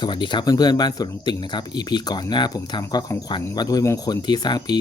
สวัสดีครับเพื่อนๆ บ้านสวนหลวงติ่งนะครับ EP ก่อนหน้าผมทำก็ของขวัญวัดห้วยมงคลที่สร้างปี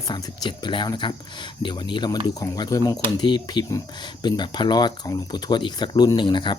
2537 ไปแล้วนะครับ เดี๋ยววันนี้เรามาดูของวัดห้วยมงคลที่พิมพ์เป็นแบบพระรอดของหลวงปู่ทวดอีกสักรุ่นหนึ่งนะครับ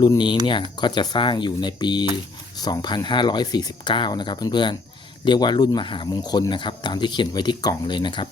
รุ่นนี้เนี่ยก็จะสร้างอยู่ในปี 2549 นะครับเพื่อนๆ เรียกว่ารุ่นมหามงคลนะครับ ตามที่เขียนไว้ที่กล่องเลยนะครับ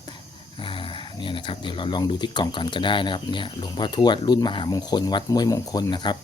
เนี่ยนะครับเดี๋ยวเราลองดูที่กล่องก่อนก็ได้นะครับเนี่ยหลวงพ่อทวดรุ่นมหามงคลวัดห้วยมงคลนะครับ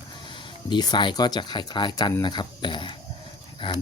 ดีไซน์ก็จะคล้ายๆกันนะครับ แต่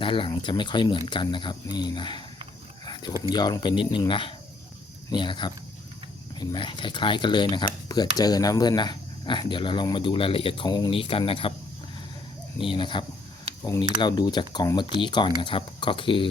ด้านหลังจะไม่ค่อยเหมือนกันนะครับ นี่นะเดี๋ยวผมย่อลงไปนิดนึงนะเนี่ยนะครับ เห็นไหมคล้าย ๆ กันเลยนะครับเผื่อเจอนะเพื่อนนะอะเดี๋ยวเราลองมาดูรายละเอียดขององค์นี้กันนะครับ นี่นะครับ องค์นี้เราดูจากกล่องเมื่อกี้ก่อนนะครับ ก็คือ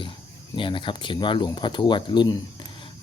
เนี่ยนะครับ เขียนว่าหลวงพ่อทวดรุ่น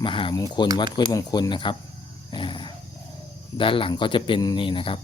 มหามงคลวัดห้วยมงคลนะครับด้านหลังก็จะเป็นนี่นะครับ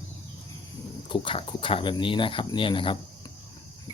คุกขะคุกขะแบบนี้นะครับเนี่ยนะครับ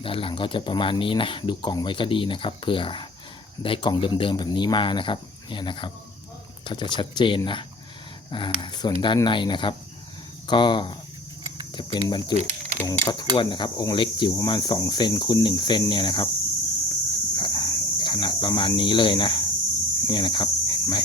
ด้านหลังก็จะประมาณนี้นะดูกล่องไว้ก็ดีนะครับเผื่อได้กล่องเดิมๆแบบนี้มานะครับเนี่ยนะครับก็จะชัดเจนนะส่วนด้านในนะครับ ก็จะเป็นบรรจุหลวงพ่อทวดนะครับ องค์เล็กจิ๋วประมาณ2เซนคูณ1เซนเนี่ยนะครับ ขนาดประมาณนี้เลยนะเนี่ยนะครับเห็นไหม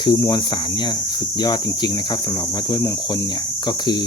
คือมวลสารเนี่ยสุดยอดจริง ๆ นะครับสำหรับวัดห้วยมงคลเนี่ยก็คือ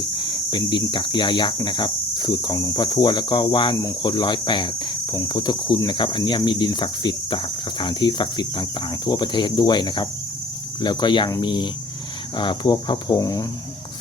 เป็นดินกักยายักษ์นะครับ สูตรของหลวงพ่อทวดแล้วก็ว่านมงคลร้อยแปดผงพุทธคุณนะครับ อันนี้มีดินศักดิ์สิทธิ์จากสถานที่ศักดิ์สิทธิ์ต่างๆ ทั่วประเทศด้วยนะครับ แล้วก็ยังมีพวกพระผง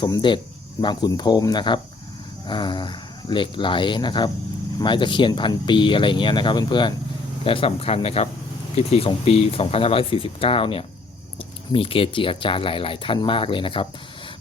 สมเด็จบางขุนพรมนะครับเหล็กไหลนะครับ ไม้ตะเคียนพันปีอะไรเงี้ยนะครับ เพื่อนๆและสำคัญนะครับ พิธีของปี 2549 เนี่ย มีเกจิอาจารย์หลาย ๆ ท่านมากเลยนะครับ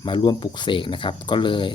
มาร่วมปลุกเสกนะครับ ก็เลย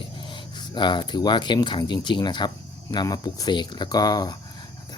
ถือว่าเข้มขังจริง ๆ นะครับนำมาปลุกเสกแล้วก็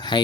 ให้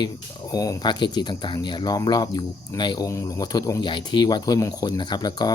องค์พระเกจิต่างๆเนี่ยล้อมรอบอยู่ในองค์หลวงพ่อทวดองค์ใหญ่ที่วัดห้วยมงคลนะครับ แล้วก็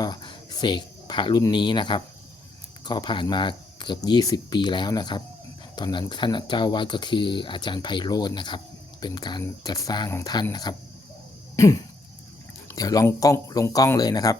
เสกพระรุ่นนี้นะครับ ก็ผ่านมาเกือบ 20 ปีแล้วนะครับ ตอนนั้นท่านเจ้าวาดก็คืออาจารย์ไพโรจน์นะครับ เป็นการจัดสร้างของท่านนะครับ เดี๋ยวลองกล้องลงกล้องเลยนะครับ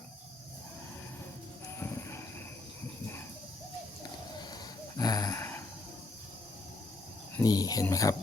นี่เห็นไหมครับ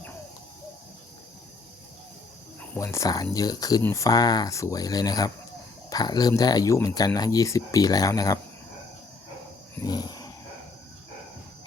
มวลสารเยอะขึ้นฝ้าสวยเลยนะครับ พระเริ่มได้อายุเหมือนกันนะยี่สิบปีแล้วนะครับ นี่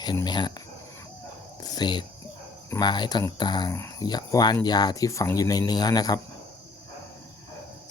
เห็นไหมฮะ เศษไม้ต่างๆยะว่านยาที่ฝังอยู่ในเนื้อนะครับ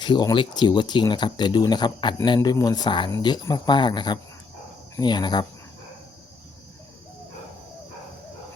คือองค์เล็กจิ๋วก็จริงนะครับ แต่ดูนะครับ อัดแน่นด้วยมวลสารเยอะมากๆนะครับ เนี่ยนะครับ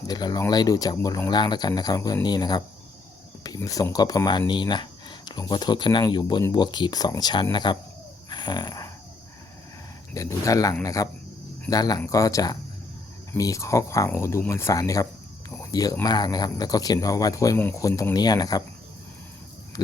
เดี๋ยวเราลองไล่ดูจากบนลงล่างแล้วกันนะครับ เพื่อนนี่นะครับ พิมพ์ทรงก็ประมาณนี้นะหลวงพ่อทวดก็นั่งอยู่บนบัวขีดสองชั้นนะครับเดี๋ยวดูด้านหลังนะครับ ด้านหลังก็จะมีข้อความโอ้ดูมวลสารนี่ครับเยอะมากนะครับ แล้วก็เขียนว่าวัดห้วยมงคลตรงนี้นะครับ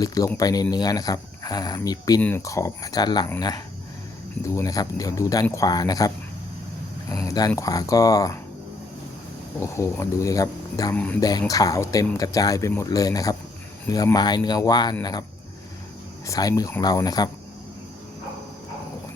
ลึกลงไปในเนื้อนะครับมีปิ้นขอบมาด้านหลังนะ ดูนะครับ เดี๋ยวดูด้านขวานะครับด้านขวาก็ โอ้โห ดูเลยครับดำแดงขาวเต็มกระจายไปหมดเลยนะครับ เนื้อไม้เนื้อว่านนะครับซ้ายมือของเรานะครับ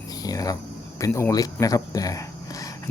นี่นะครับ เป็นองค์เล็กนะครับ แต่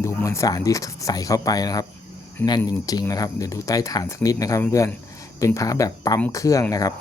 ดูมวลสารที่ใส่เข้าไปนะครับ แน่นจริง ๆ นะครับ เดี๋ยวดูใต้ฐานสักนิดนะครับ เพื่อนๆเป็นพระแบบปั๊มเครื่องนะครับ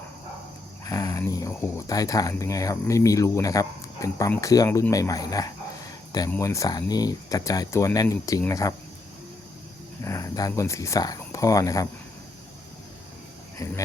อ่านี่โอ้โหใต้ฐานเป็นไงครับ ไม่มีรูนะครับ เป็นปั๊มเครื่องรุ่นใหม่ ๆ นะแต่มวลสารนี่กระจายตัวแน่นจริง ๆ นะครับ ด้านบนศีรษะหลวงพ่อนะครับ เห็นไหม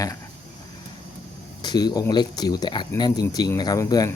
คือองค์เล็กจิ๋วแต่อัดแน่นจริง ๆ นะครับเพื่อน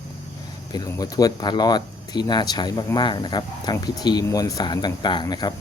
ๆเป็นหลวงพ่อทวดพระรอดที่น่าใช้มากๆนะครับ ทั้งพิธีมวลสารต่างๆนะครับ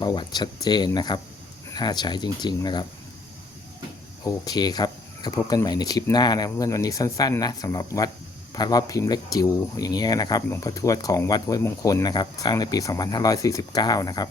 ประวัติชัดเจนนะครับ น่าใช้จริง ๆ นะครับ โอเคครับแล้วพบกันใหม่ในคลิปหน้านะเพื่อนวันนี้สั้น ๆ นะสำหรับวัด พระรอดพิมพ์เล็กจิ๋วอย่างเงี้ยนะครับหลวงพ่อทวดของวัดห้วยมงคลนะครับสร้างในปี 2549 นะครับ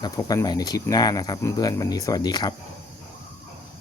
แล้วพบกันใหม่ในคลิปหน้านะครับเพื่อนๆวันนี้สวัสดีครับ